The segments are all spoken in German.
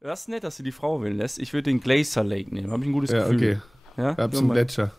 Das ist nett, dass du die Frau wählen lässt. Ich würde den Glacier Lake nehmen. Habe ich ein gutes Ja, Gefühl. okay. Ja, Ab Guck zum mal. Gletscher.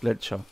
Gletscher.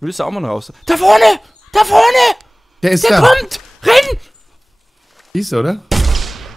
Würdest du auch mal raus? Da vorne! Da vorne! Der ist Der da. kommt! Renn! Siehst du, oder?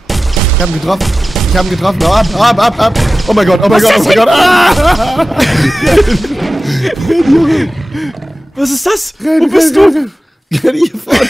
Ich hab ihn getroffen. Ich hab ihn getroffen. Ab, ab, ab, ab. Oh mein Gott, oh mein Was Gott, ist oh mein Gott. Ah! Was ist das? Renn, Wo bist renn, du? renn, renn. Hier vorne.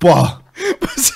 Boah, Was?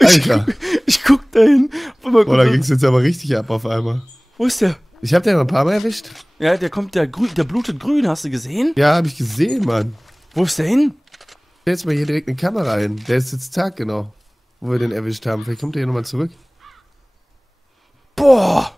Alter. Ich guck dahin. Oh, mein Boah, da ging's jetzt aber richtig ab auf einmal. Wo ist der? Ich hab den aber ein paar Mal erwischt. Ja, der kommt, der, grün, der blutet grün, hast du gesehen? Ja, hab ich gesehen, Mann. Wo ist der hin? Stell jetzt mal hier direkt eine Kamera ein. Der ist jetzt Tag genau, wo wir den erwischt haben. Vielleicht kommt der hier nochmal zurück. Boah!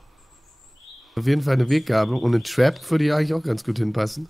Auf jeden Fall eine Weggabelung und eine Trap würde hier eigentlich auch ganz gut hinpassen.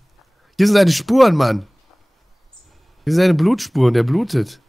Hier sind seine Spuren, Mann. Hier sind seine Blutspuren, der blutet.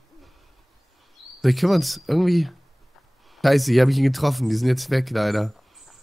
Vielleicht können wir uns irgendwie... Scheiße, hier habe ich ihn getroffen. Die sind jetzt weg, leider.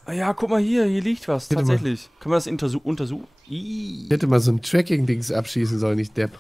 Ah ja, guck mal hier, hier liegt was, mal. tatsächlich. Können wir das untersu untersuchen? Ich hätte mal so ein Tracking-Dings abschießen sollen, nicht Depp.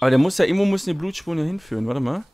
Aber der muss ja, irgendwo müssen die Blutspuren ja hinführen, warte mal.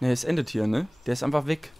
Ne, es endet hier, ne? Der ist einfach weg.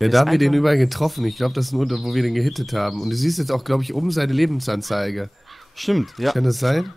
Ja, Der da haben wir den überall getroffen. Ich glaube, das ist nur, da, wo wir den gehittet haben. Und du siehst jetzt auch, glaube ich, oben seine Lebensanzeige. Stimmt, ja. Kann das sein?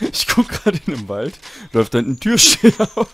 Ich guck gerade in den Wald, läuft da ein Türsteher. du?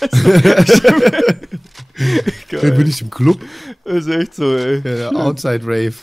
Hey, Geil. bin ich im Club? Das ist echt so, ey. Ja, Outside Rave.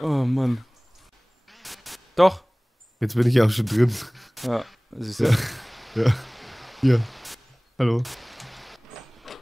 Oh Mann. Doch. Jetzt bin ich auch schon drin. Ja, das ist Ja. Ja. Hier. Hallo.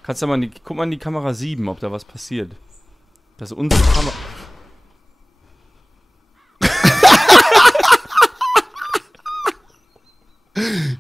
Kannst du mal in die, guck mal in die Kamera 7, ob da was passiert. Das ist unsere Kamera.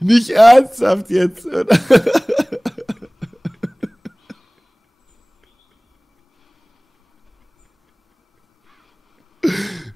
Nicht ernsthaft jetzt, oder?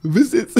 Du bist jetzt.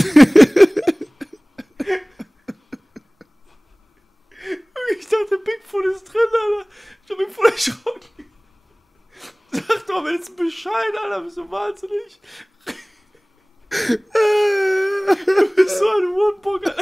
Ich dachte, Bigfoot ist drin, Alter. Ich hab mich voll erschrocken. Sag doch wenigstens Bescheid, Alter. Bist du wahnsinnig? Du bist so ein Hurenbock, Alter.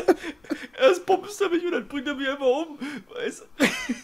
Bombst er mich und dann bringt er mich einfach um. Weißt du?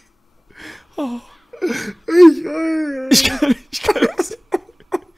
Oh, Ich, äh, ich kann nicht, ich kann nicht.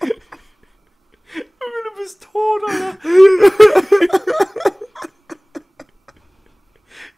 Junge, du bist tot, Alter.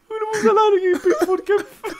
Junge, du musst alleine gegen Bigfoot kämpfen.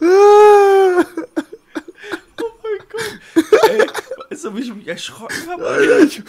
Oh mein Gott. Ey, weißt du, wie ich mich erschrocken habe, Alter? ich,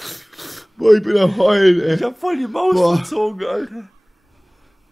boah, ich bin am Heulen, ey. Ich hab voll die Maus Boah. verzogen, Alter.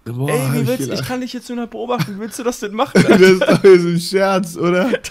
Boah, Ey, wie ich willst, ich gelacht. kann dich jetzt nur noch beobachten. Wie willst du das denn machen, Das Alter? ist doch jetzt ein Scherz, oder?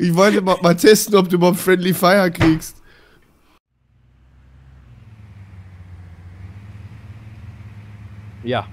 Ich wollte mal, mal testen, ob du überhaupt Friendly Fire kriegst. Ja.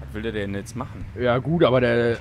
Was will der denn jetzt machen? Ja, gut, aber der.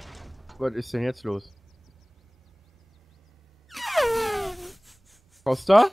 Was ist denn jetzt los? Costa?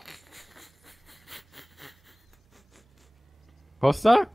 Costa?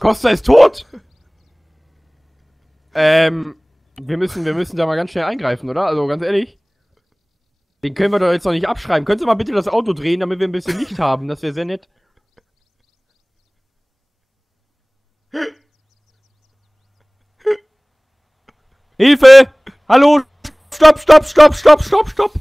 Costa ist tot! Ähm, wir müssen, wir müssen da mal ganz schnell eingreifen, oder? Also ganz ehrlich. Den können wir doch jetzt noch nicht abschreiben. Können Sie mal bitte das Auto drehen, damit wir ein bisschen Licht haben? Das wäre sehr nett. Hilfe! Hallo! Stopp, stopp, stopp, stopp, stopp, stopp!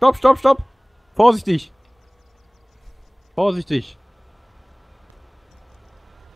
Stopp, stopp, stopp! Vorsichtig! Vorsichtig!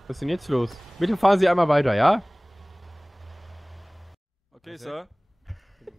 Was ist denn jetzt los? Bitte fahren Sie einmal weiter, ja? Okay, Sir.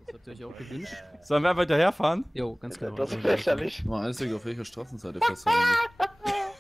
Das habt ihr euch auch gewünscht? Sollen wir einfach hinterherfahren? Jo, ganz genau. Das ist lächerlich. Mal einzig, auf welcher Straßenseite festhalten.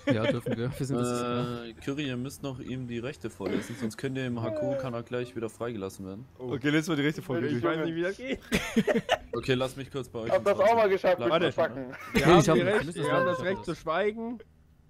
Ja, dürfen wir. Wir sind das äh, Curry, ihr müsst noch ihm die Rechte vorlesen, sonst könnt ihr im HQ, kann er gleich wieder freigelassen werden. Okay, lesen wir die rechte Folge Ich durch. weiß nicht, wie das geht. Okay, lass mich kurz bei euch. Ich hab das auch mal geschafft mit Warte. Verpacken. Wir haben, ich hab- die wir Recht, müssen wir das haben das Recht zu schweigen.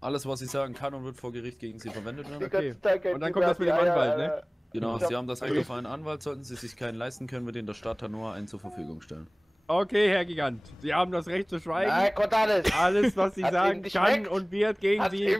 Alles, was ich sagen kann und wird vor Gericht gegen sie verwendet werden. Okay. Und dann kommt das mit dem Anwalt, ne? Genau, sie haben das Recht auf einen Anwalt, sollten sie sich keinen leisten können, wir den der Stadt Hannover einen zur Verfügung stellen. Okay, Herr Gigant. Sie haben das Recht zu schweigen. Nein, Cortales. Alles, was Sie Hat sagen kann und wird gegen Hat Sie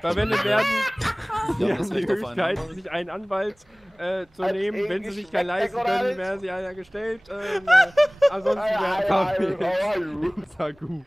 verwendet werden. Sie Ja, haben das die Möglichkeit, sich einen Anwalt äh, zu Hat nehmen. Wenn Sie sich keinen leisten können, werden Sie einer gestellt. Ähm, äh, ansonsten werden ei, wir how are you? unser Gut.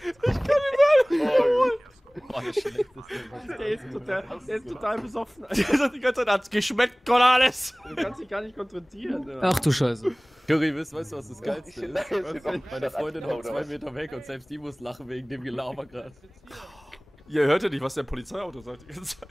Oh, Boah, Schlechteste. Der ist total, der ist total besoffen. Die sagt die ganze Zeit, hat's geschmeckt, Corrales. Du kannst dich gar nicht konzentrieren. Ach du Scheiße. Curry, weißt, weißt du, was das Geilste ist? Meine Freundin hockt zwei was? Meter weg und selbst die muss lachen wegen dem Gelaber gerade. Ihr hört ja nicht, was der Polizeiauto sagt.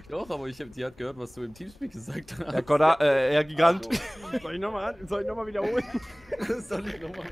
Doch, aber ich hab, die hat gehört, was du im Teamspeak gesagt hast. Herr Corda, äh, Herr Gigant. Also, Soll ich nochmal soll ich noch mal wiederholen? Soll ich nochmal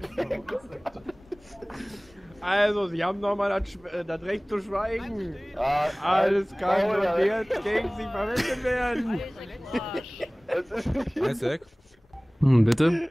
Also, Sie haben nochmal das, äh, das Recht zu schweigen. ah, Alles kann und wird gegen Sie verwendet werden. Das ist. Isaac, Hm, bitte?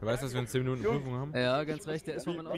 Du weißt, dass wir in 10 Minuten Prüfung haben? Ja, ganz recht, der ist momentan?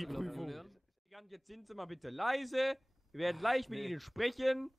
Ja. Jan, Jetzt sind Sie mal bitte leise. Wir werden gleich mit Ihnen sprechen.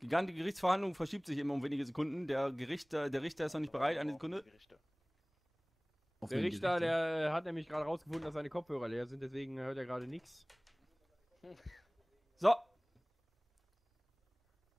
Die ganze Gerichtsverhandlung verschiebt sich immer um wenige Sekunden. Der, Gerichter, der Richter ist noch nicht bereit. Eine Sekunde. Der Richter, der äh, hat nämlich gerade rausgefunden, dass seine Kopfhörer leer sind, deswegen hört er gerade nichts. So,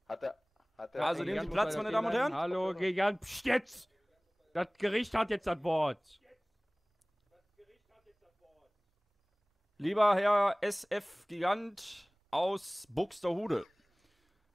Hat er. Hat er. Also nehmen Sie Platz, meine Damen und Herren. Hallo, Gigant. Psst, jetzt! Das Gericht hat jetzt das Wort. lieber Herr SF Gigant aus Buxterhude.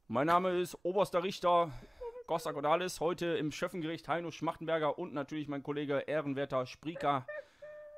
Mein Name ist Oberster Richter Costa Cordalis, heute im Schöffengericht Heino Schmachtenberger und natürlich mein Kollege Ehrenwerter Sprieker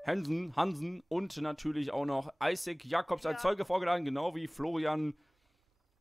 Hansen, Hansen und natürlich auch noch Isaac Jakobs als Zeuge vorgeladen, genau wie Florian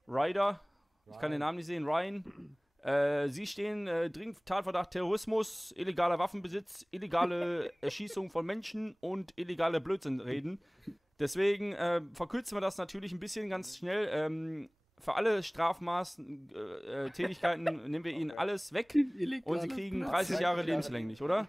Ryder. Ich kann den Namen nicht sehen, Ryan. Äh, Sie stehen äh, dringend Tatverdacht Terrorismus, illegaler Waffenbesitz, illegale Erschießung von Menschen und illegale Blödsinnreden. Deswegen äh, verkürzen wir das natürlich ein bisschen ganz schnell. Ähm, für alle Strafmaßen, äh, äh, Tätigkeiten nehmen wir Ihnen alles weg und Sie kriegen 30 Jahre lebenslänglich, oder?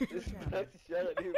Das ist 30 Jahre Leben.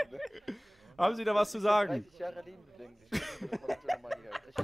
Haben Sie da was zu sagen? 30 Jahre Leben, denke ich.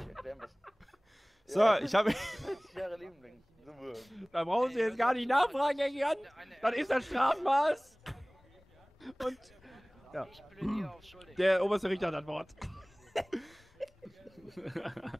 Erklären, was. So, ich habe 30 Jahre Leben, denke ich. So, Da brauchen Sie jetzt gar nicht nachfragen, Herr Gigant. Das ist das Strafmaß. Und ja. der oberste Richter hat das Wort.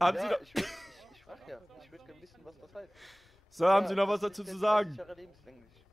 haben Sie ja, noch, ich, würd, ich, ich frag ja. Ich würde gerne wissen, was das heißt. so, haben Ja, Sie noch was dazu zu sagen? 30 Jahre lebenslänglich.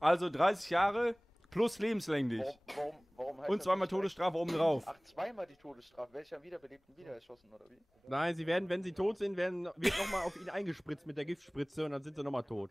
Also 30 Jahre plus lebenslänglich. Warum, warum, Und zweimal Todesstrafe oben drauf. Ach, zweimal die Todesstrafe. Welcher am Wiederbelebten wieder erschossen, oder wie? Nein, Sie werden, wenn Sie tot sind, werden, wird nochmal auf ihn eingespritzt mit der Giftspritze und dann sind Sie nochmal tot.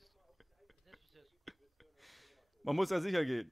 Man muss ja sicher gehen.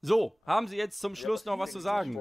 So, haben Sie jetzt zum Schluss noch was zu sagen?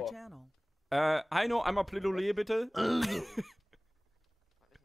Äh, Heino, einmal Plädoyer bitte.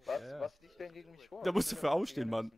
Was, was liegt denn gegen mich vor? Da musst du für aufstehen, Mann.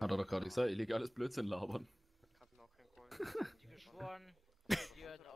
Hat er doch gerade gesagt, illegales Blödsinn labern.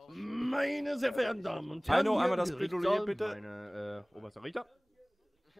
Meine sehr verehrten Damen und Herren. Heino, einmal das Plädoyer, bitte. Meine, äh, oberster Richter.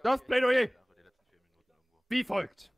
Das Plädoyer. Wie folgt.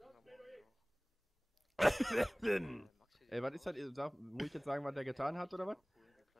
Ey, was ist das? Sag, muss ich jetzt sagen, was der getan hat, oder was?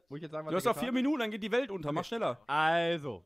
Muss ich jetzt sagen, was Du hast noch vier Minuten, dann geht die Welt unter. Mach schneller. Also,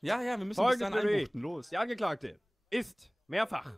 Ja, ja, wir müssen Folgendes dann Plädoyer. einbuchten. Los. der Angeklagte ist mehrfach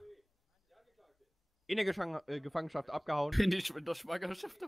in der Geschang äh, Gefangenschaft abgehauen, Bin ich in der Schwangerschaft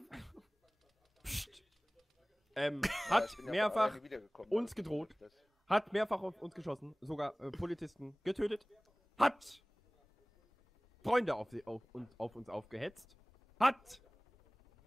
ähm, Ja, hat ja mehrfach uns also gedroht, hat mehrfach auf uns geschossen, sogar äh, Polizisten getötet, hat Freunde auf, sie, auf, und, auf uns aufgehetzt, hat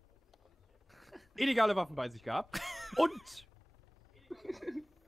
illegale Waffen bei sich gehabt und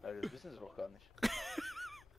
Also, das wissen sie doch gar nicht.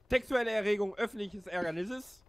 sexuelle Erregung öffentliches Ärgernisses,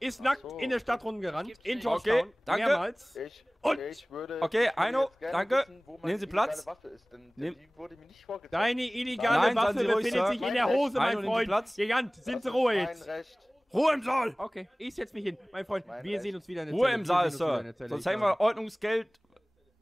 ist nackt so. in der Stadt rumgerannt, in Okay, Georgetown, danke. mehrmals. Ich, Und- ich würde. Okay, gerne danke. Wissen, Nehmen Sie illegale Platz. Waffe ist, denn, denn Nehm- die wurde mir nicht vorgezeigt. Deine illegale Nein, Waffe Sie ruhig, befindet sich in der. Hose, mein Sie Freund. Platz. Gigant, sind Sie Ruhe mein jetzt. Recht. Ruhe im Saal! Okay, ich setz mich hin. Mein Freund, Mein wir Recht. sehen uns wieder in der Ruhe Zelle. im Saal, Sir. der. Sonst hängen wir Ordnungsgeld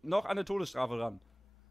noch an eine Todesstrafe dran.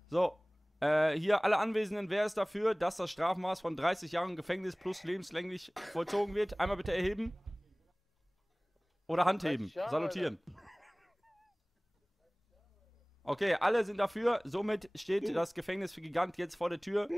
So, äh, hier alle Anwesenden, wer ist dafür, dass das Strafmaß von 30 Jahren Gefängnis plus lebenslänglich vollzogen wird? Einmal bitte erheben. Oder Handheben. 30 Jahre, Salutieren. Okay, alle sind dafür. Somit steht das Gefängnis für Gigant jetzt vor der Tür.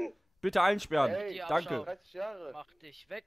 Bitte einsperren. Hey, Danke. 30 Jahre. Mach dich weg.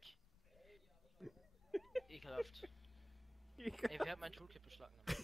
Ekelhaft. Ey, wer hat mein Toolkit beschlagnahmt?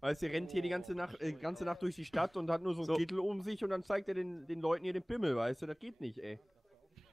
Weißt du, rennt hier die ganze Nacht, äh, ganze Nacht durch die Stadt und hat nur so einen So. Kittel um sich und dann zeigt er den, den Leuten hier den Pimmel, weißt du? Das geht nicht, ey.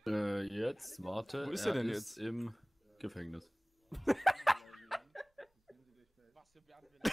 Äh, jetzt, warte. Wo ist er denn ist jetzt? Im Gefängnis.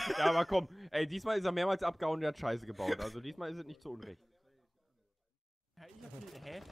Ja, aber komm, ey, diesmal ist er mehrmals abgehauen und er hat Scheiße gebaut. Also diesmal ist es nicht zu Unrecht.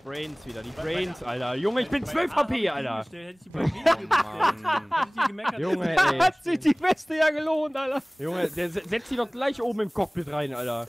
Brains wieder, die Brains, Alter. Junge, ich bin 12 HP, Alter. Junge, ey. Hat sich die Weste ja gelohnt, Alter. Junge, der se- setzt die doch gleich oben im Cockpit rein, Alter.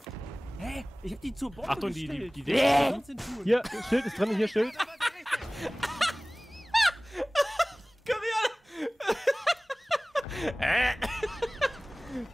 Hä? Ich hab die zur Bombe Achtung, die, die, gestellt. die, die, Äh? Was sind tun? Hier, Schild ist drin, hier Schild.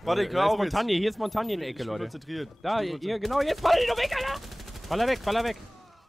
Warte, ich jetzt. Montagne, hier ist Montagne in der Ich Ecke, Leute. konzentriert. Da, hier, genau, jetzt baller die doch weg, Alter. Baller weg, baller weg.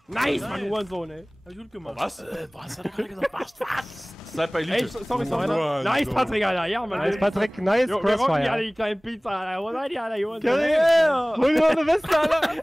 Nice, Mann, Hurensohn, ey. Hab ich gut gemacht. Was? Äh, was hat er gerade gesagt? Was? Was? Seid bei Ey, Elite. so- sorry, sorry. Nur Nice. Patrick, Alter. Ja, Mann. Nice, Patrick, nice, Jo, wir rocken die Crossfire. alle, die kleinen Pizza, Alter. Wo seid ihr, Alter, Jungs? Curry, Yeah. hol dir eine Weste, Alter.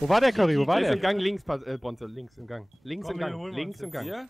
Wo war der Curry? Wo war Links im der? Gang, links, äh, Bonze, links im Gang. Links Komm, im Gang, links im Gang. Hier?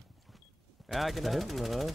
Ja, Da genau. hinten, oder was?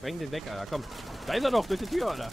Spreng den weg, Alter, komm. Da ist er doch, durch die Tür, Alter.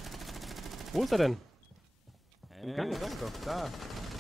Wo ist er denn? Im Gang, sag doch, da.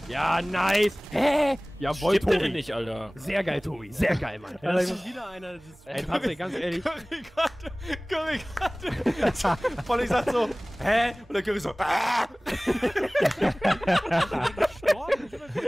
Ja, nice. Hä? Jawohl, Stimmt Tobi. nicht, Alter? Sehr geil, Tobi. Sehr geil, Mann. Ja, das ist wieder einer. Das ist Ey, Patrick, ganz ehrlich. Curry gerade, Curry gerade. Voll ich sag so, hä? Und der Curry so, ah!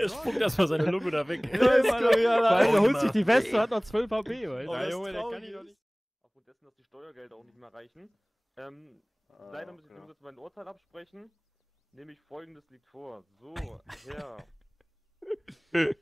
Er spuckt erstmal seine Lunge da weg. Curry, Vor allem, Alter. der holt sich die Weste, hat noch 12 HP, Oh, Alter. das Junge, der kann ich doch nicht. Aufgrund dessen, dass die Steuergelder auch nicht mehr reichen. Ähm, Ah, leider müssen okay. wir jetzt mein Urteil absprechen. Nämlich folgendes liegt vor. So, Herr.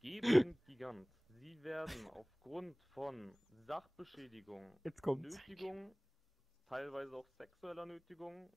Geben Gigant. Sie werden aufgrund von Sachbeschädigung. Nötigung, teilweise auch sexueller Nötigung,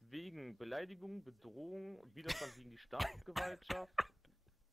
wegen Beleidigung, Bedrohung, Widerstand gegen die Staatsgewaltschaft,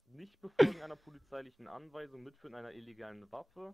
Nichtbefolgen einer polizeilichen Anweisung, Mitführen einer illegalen Waffe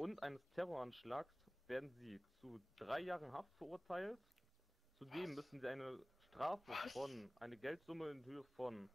und eines Terroranschlags werden sie zu drei Jahren Haft verurteilt. Zudem müssen sie eine Strafe von, eine Geldsumme in Höhe von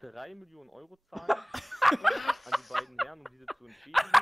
3 Millionen Euro zahlen an die beiden Herren, um diese zu entschädigen.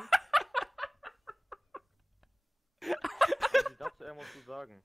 Haben Sie dazu irgendwas zu sagen?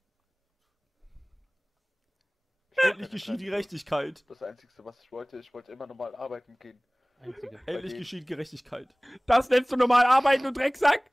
Endlich geschieht Gerechtigkeit. Das Einzige, was ich wollte, ich wollte immer normal arbeiten gehen. Einzige. Endlich geschieht Gerechtigkeit. Das nennst du normal arbeiten, du Drecksack?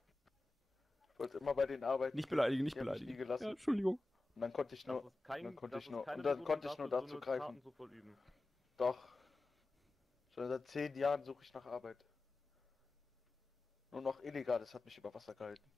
Ich wollte immer bei denen arbeiten. Nicht beleidigen, nicht beleidigen. gelassen. Ja, Entschuldigung. Und dann konnte ich nur, kein, dann konnte ich nur, und dann konnte ich nur dazu so greifen. Vollüben. Doch. Schon seit zehn Jahren suche ich nach Arbeit. Nur noch Illegales hat mich über Wasser gehalten.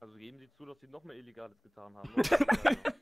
Also geben Sie zu, dass Sie noch mehr Illegales getan haben.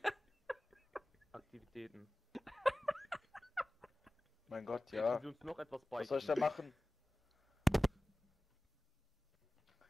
Aktivitäten. Mein Gott, ja. Sie uns noch etwas Was soll ich da machen?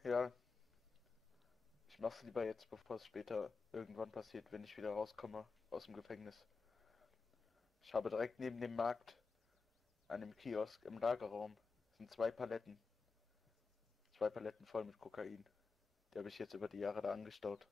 Ja. Ich mach's lieber jetzt, bevor es später irgendwann passiert, wenn ich wieder rauskomme aus dem Gefängnis. Ich habe direkt neben dem Markt, an dem Kiosk im Lagerraum, sind zwei Paletten. Zwei Paletten voll mit Kokain. Die habe ich jetzt über die Jahre da angestaut.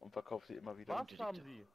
Und verkaufe sie immer wieder. Was haben Sie?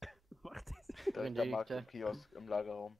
Direkt am Markt im Kiosk im Lagerraum.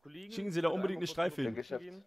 Kollegen, Schicken Sie da unbedingt eine Streife hin.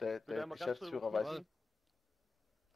Der, der, Geschäftsführer weiß.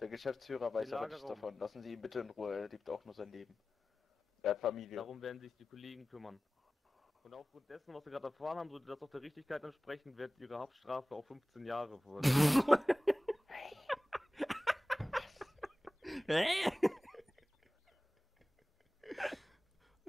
Der Geschäftsführer weiß aber nichts davon. Lassen Sie ihn bitte in Ruhe, er liebt auch nur sein Leben. Er hat Familie. Darum werden sich die Kollegen kümmern. Und aufgrund dessen, was wir gerade erfahren haben, sollte das auch der Richtigkeit entsprechen, wird Ihre Haftstrafe auf 15 Jahre verurteilt.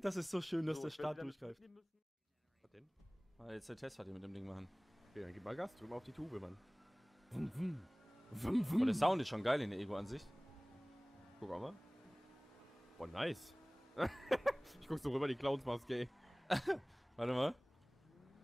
Das ist so schön, dass So, der Staat durchgreift. Was denn? Ah, jetzt der Test hat hier mit dem Ding machen. Okay, dann gib mal Gas, drück mal auf die Tube, Mann. Aber der Sound ist schon geil in der Ego-Ansicht. Guck mal. Boah, nice. ich guck so rüber, die Clowns-Maske, ey. Warte mal.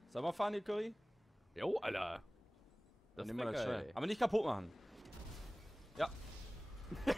Sag mal fahren, die Curry? Jo, Alter. Dann Das nehmen wir das schnell. ey. Aber nicht kaputt machen. Ja.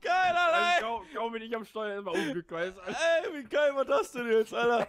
geil, Also, Alter! kaum, kaum bin ich am Steuer immer. Alter. Ey, wie geil war das denn jetzt, Alter?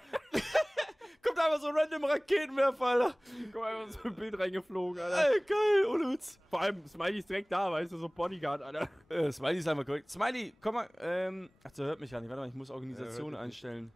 Einfach so random Raketenwerfer, Alter. Guck mal, einfach so ein Bild reingeflogen, Alter. Ey, geil, ohne Witz. Vor allem, Smiley ist direkt da, weißt du, so Bodyguard, Alter. Äh, Smiley ist einfach korrekt. Smiley, komm mal, ähm. Ach, der hört mich gar nicht. Warte mal, ich muss Organisation Ja, nicht. einstellen.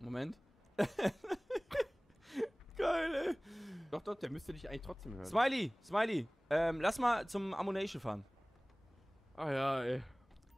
Moment. geil, ey. Doch, doch, der müsste dich eigentlich trotzdem hören. Smiley, Smiley, ähm, lass mal zum Ammunition fahren. Ach ja, ey.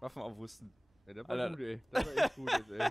Waffen aufrüsten. Ja, das war Alter. gut, ey. Das war echt gut jetzt, ey.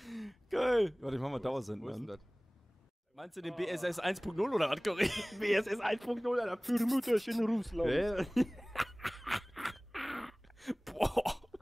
Geil. Warte, ich mach mal Dauersend, Wo ist denn Mann. das? Meinst du den BSS 1.0 oder was, Curry? BSS 1.0, Alter. Für Mütterchen Russland.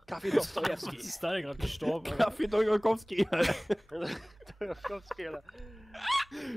Kaffee Was ist da denn gerade gestorben? Alter? Kaffee Dolgokowski.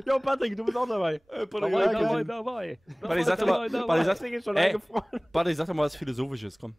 Jo, Patrick, du bist auch dabei. Dabei, dabei, dabei. Warte, ich sag doch mal, warte, ich sag, Patrick ist schon ey, ich sag doch mal was Philosophisches, komm.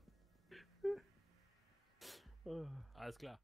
Alles klar.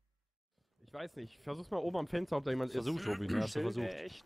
Ich weiß nicht, ich versuch's mal oben am Fenster, ob da jemand ist. Versuch, Robin, ja, hast du versucht. Echt?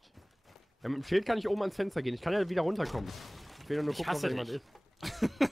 Ja, mit dem Schild kann ich oben ans Fenster gehen. Ich kann ja wieder runterkommen. Ich will nur Ich gucken, ob da jemand ist.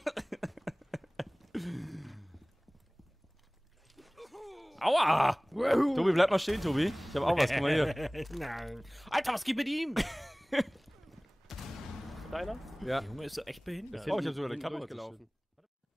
Aua! Tobi, bleib mal stehen, Tobi. Ich hab auch was, guck mal hier. Nein. Alter, was geht mit ihm? Deiner? Ja. Der Junge ist so echt behindert. Oh, ich hab sogar Hinten Kamera durchgelaufen.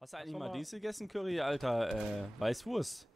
Hast du eigentlich mal Diesel gegessen, Curry, Alter? Äh, Weißwurst.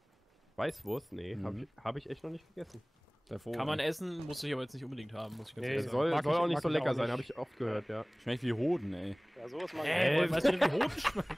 Weißwurst? Nee, hab, Mhm. ich, hab ich echt noch nicht gegessen. Davor. Kann man essen, muss ich aber jetzt nicht unbedingt haben, muss ich ganz Nee, ehrlich Soll, Mag soll ich- auch nicht so lecker sein, habe ich oft gehört, ja. Schmeckt wie Hoden, ey. Ja, sowas mag sagen. ich Ey, weißt du denn, wie Hoden schmeckt?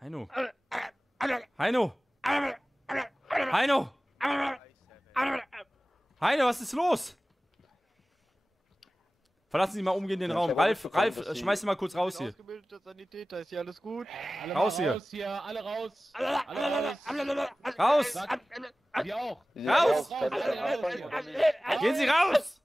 Heino. Heino. Heino. Heino, was ist los? Verlassen Sie mal umgehend den Ja, Raum. Ralf, Ralf, dass äh, Sie- schmeiß ihn mal kurz raus hier. Ausgebildeter Sanitäter, ist hier alles gut? Alle Raus hier. raus hier, alle raus. Alle raus. Raus! Sag, wir auch. Ja, Raus! Gehen Sie raus!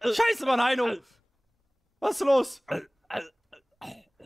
Scheiße, Mann, Heino! Was ist los?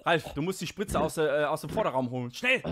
Ralf, du musst die Spritze aus, äh, aus dem Vorderraum holen. Schnell!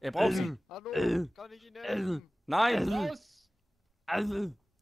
Er braucht sie. Hallo, kann ich Ihnen helfen? Nein! Raus.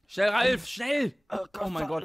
Schnell, Ralf, schnell! Oh mein Gott.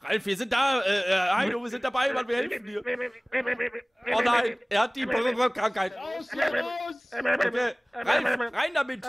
Ralf, wir sind da. Äh, äh, Heino, wir sind dabei, Mann, wir helfen dir. Oh nein, er hat die Krankheit. Raus raus. Okay, Ralf, rein damit!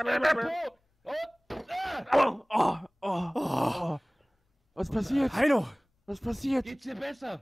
Oh, oh, oh, oh. Was passiert? Heino! Was passiert? Geht's dir besser?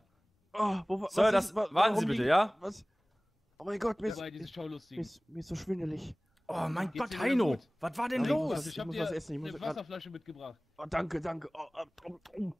Oh, wo, was Sir, ist- das wa- warten Sie bitte, ja? Was? Oh mein Gott, mir ist, lustig. ist, mir ist so schwindelig. Oh mein Geht's Gott, dir Heino! Was war denn Ja, los? was- Ich hab muss dir was essen, ich muss eine grad- Wasserflasche mitgebracht. Oh, danke, danke. Oh, oh, oh, oh.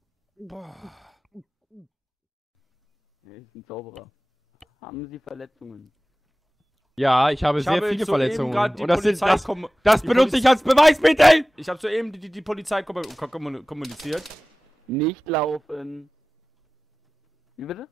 Er ist ein Zauberer. Haben Sie Verletzungen? Ja, ich habe Ich sehr habe viele Verletzungen. grad die Und das, sind, Polizei das, das die benutze ich als Beweismittel! Ich habe soeben die, die Polizei kom kom kommuniziert. Nicht laufen. Wie bitte?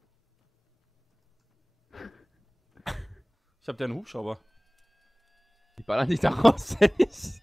Ich habe einen Hubschrauber. Die ballern dich da raus, Dennis.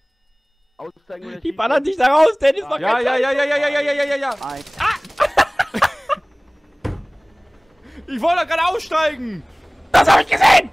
Aussteigen oder Die ballern dich da raus, Dennis. Ja, ja, ja, ja, ja, ja, ja, ja, ja, ja, ja. Ein. Ich wollte da gerade aussteigen. Das habe ich gesehen!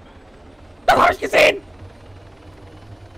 Das habe ich gesehen!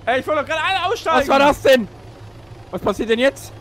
Ey, ich wollte doch gerade alle aussteigen. Was war das denn? Was passiert denn jetzt?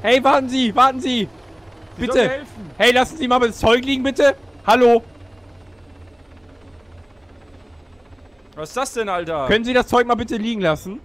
Hey, warten Sie, warten Sie! Sie Bitte! helfen. Hey, lassen Sie mal das Zeug liegen, bitte! Hallo! Was ist das denn, Alter? Können Sie das Zeug mal bitte liegen lassen?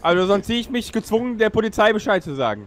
Also sonst sehe ich mich gezwungen, der Polizei Bescheid zu sagen.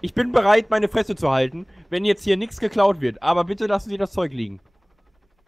Ich bin bereit, meine Fresse zu halten, wenn jetzt hier nichts geklaut wird. Aber bitte lassen Sie das Zeug liegen.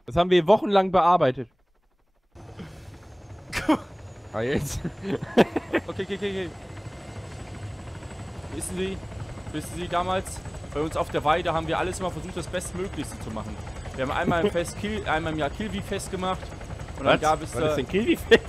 Das haben wir wochenlang bearbeitet. ah, jetzt. Okay, okay, okay, okay. Wissen Sie, wissen Sie, damals bei uns auf der Weide haben wir alles immer versucht, das Bestmöglichste zu machen. Wir haben einmal im Fest Kill, einmal im Jahr Kilby-Fest gemacht. Und dann gab es Was da... ist denn Kilby-Fest?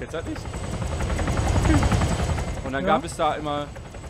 Jetzt halt nicht. Und dann gab es da immer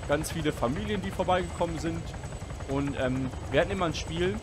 ganz viele Familien, die vorbeigekommen sind. Und ähm, wir hatten immer ein Spiel,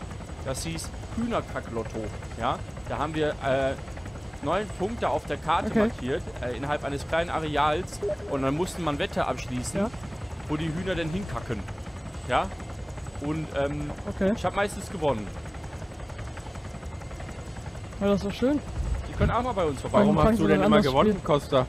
das hieß Hühnerkack-Lotto. Ja? Da haben wir äh, neun Punkte auf der Karte markiert, äh, innerhalb eines kleinen Areals. Und dann musste man Wette abschließen, wo die Hühner denn hinkacken. Ja? Und ähm, ich habe meistens gewonnen. Ja, das ist doch schön. Die können auch mal bei uns vorbei. Warum fangen hast du denn immer gewonnen, Spiel- Costa?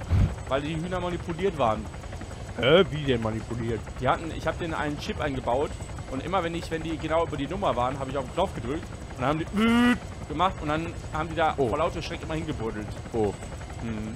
Weil die Hühner manipuliert waren. Hä, wie denn manipuliert? Die hatten, ich habe denen einen Chip eingebaut und immer wenn ich, wenn die genau über die Nummer waren, habe ich auf den Knopf gedrückt und dann haben die gemacht und dann haben die da Oh. vor lauter Schreck immer hingebuddelt. Oh. Mhm.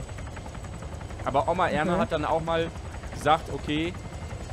Aber Oma Erna Okay. hat dann auch mal gesagt, okay,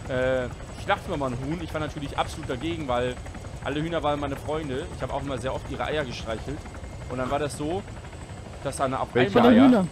äh, schlachten wir mal ein Huhn. Ich war natürlich absolut dagegen, weil alle Hühner waren meine Freunde. Ich habe auch immer sehr oft ihre Eier gestreichelt. Und dann war das so, dass dann auf Welche Von einmal... den Eier? Hühnern.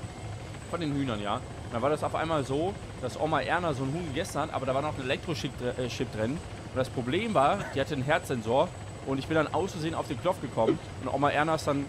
Von den Hühnern, ja. Und dann war das auf einmal so, dass Oma Erna so ein Huhn gegessen hat, aber da war noch ein Elektrochip dr- äh, drin. Und das Problem war, die hatte einen Herzsensor und ich bin dann aus Versehen auf den Knopf gekommen und Oma Erna ist dann,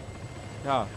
ja,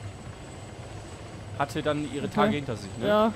hatte dann ihre Okay. Tage hinter sich, ne? Ja,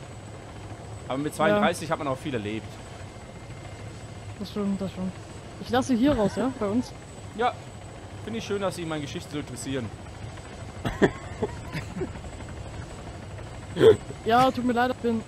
Aber mit 32 hat man auch viel erlebt. das stimmt, das stimmt. Ich lasse hier raus, ja, bei uns. Ja, finde ich schön, dass Sie meine Geschichte so interessieren. Ja, tut mir leid, ich bin.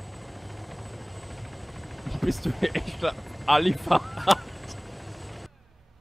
Bist du echt Alifa?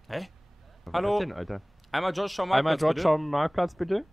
Hä? Was Hallo? ist denn, Alter? Einmal Georgetown Einmal Marktplatz, bitte. Georgetown Marktplatz, bitte.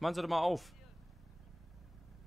Machen Sie doch mal auf.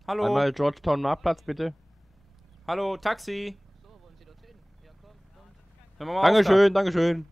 Hallo? Einmal Georgetown Marktplatz, bitte. Hallo, Taxi. Hör mal auf Dankeschön, Dankeschön.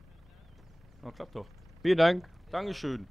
da. Oh, klappt doch. Vielen Dank. Dankeschön.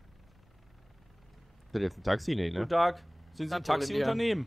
Das jetzt ein Taxi? Nee, ne? Guten Tag. Sind Sie ein Taxiunternehmen?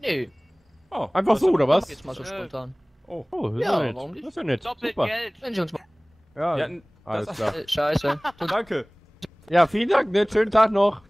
Nee. Oh, Einfach das so, oder was? Jetzt mal so Äh, spontan. Oh. Oh, das ist Ja, ja nett. Das nicht? ist ja nett. Doppelt Super. Geld. Wenn Sie uns mal. Ja, Ja, alles klar. Äh, Scheiße. Danke. Ja, vielen Dank, ne? Schönen Tag noch.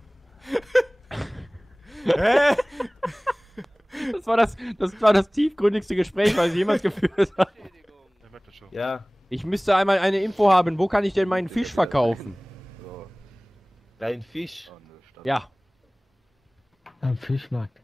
Hä? Das war das, das war das tiefgründigste Gespräch, was ich jemals geführt habe. Ja. Ich müsste einmal eine Info haben. Wo kann ich denn meinen Fisch verkaufen? Dein Fisch. Ja. Am Fischmarkt.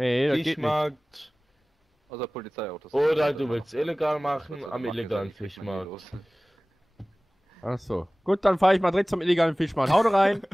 Nee, das geht nicht. Fischmarkt. Außer Polizeiautos. Oder du willst illegal machen am illegalen Fischmarkt. Ach so. Gut, dann fahre ich mal direkt zum illegalen Fischmarkt. Haut rein.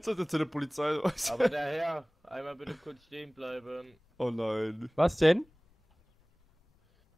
So ist jetzt zu der Polizei. Aber der Herr, einmal bitte kurz stehen bleiben. Oh nein. Was denn?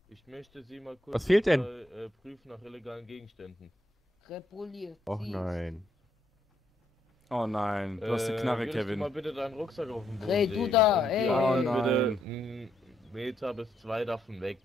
Ich möchte Sie mal kurz Was fehlt denn? Äh, äh, prüfen nach illegalen Gegenständen. Republiert. Och nein. Oh nein. Du hast eine Äh, Knarre, Du Kevin. mal bitte deinen Rucksack auf den Boden Hey, du da, und ey, die Oh bitte nein. einen Meter bis zwei davon weg.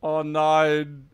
Oh nein.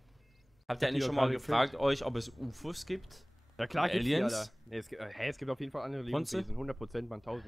Habt ihr eigentlich schon mal gefragt, euch, ob es UFOs gibt? Ja klar gibt's die, Aliens. Nee, es, gibt- äh, hä, es gibt auf jeden Fall andere du? Lebenswesen. 100% man 1000.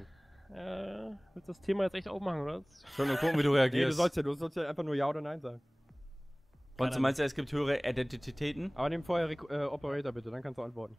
Äh, willst du das Thema jetzt echt aufmachen, oder? Schon mal gucken, wie du Nee, du reagierst. sollst ja, du sollst ja einfach nur Ja oder Nein sagen. Und du meinst ja, es gibt höhere Identitäten? Aber nimm vorher Rec äh, Operator bitte, dann kannst du antworten.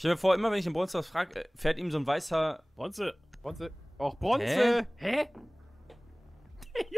Ich stell mir vor, immer wenn ich den Bronze was frage, fährt ihm so ein weißer. Bronze. Bronze. Auch Bronze. Hä?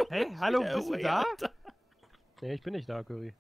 Hä? Hallo, bist du da? Nee, ich bin nicht da, Curry.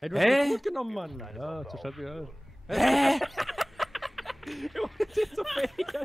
Hey, du Hä? hast mich gut genommen, Mann. Ja, zur Stadt wieder. Hä?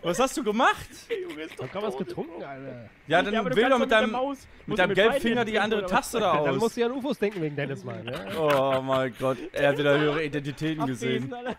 Was hast du gemacht? Ich hab grad was getrunken, Alter. Ja, dann wähl kannst doch mit deinem, Maus- mit musst deinem gelben Finger die andere Taste da Dann aus. musst du ja an UFOs denken wegen Dennis mal, ne? Oh mein Gott, er hat wieder höhere Identitäten gesehen. Alter.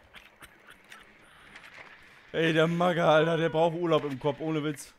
Ey, der Magger, Alter, der braucht Urlaub im Kopf, ohne Witz.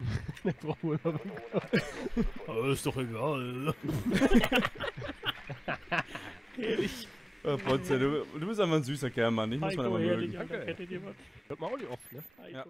Der braucht Urlaub im Kopf. Aber ist doch egal. Herrlich. Oh, Bronze, du, du bist einfach ein süßer Kerl, Mann. Ich muss immer herrlich. mögen. Alter, kennt ihr jemand? Hört man auch nicht oft, ne? Heiko, Ja.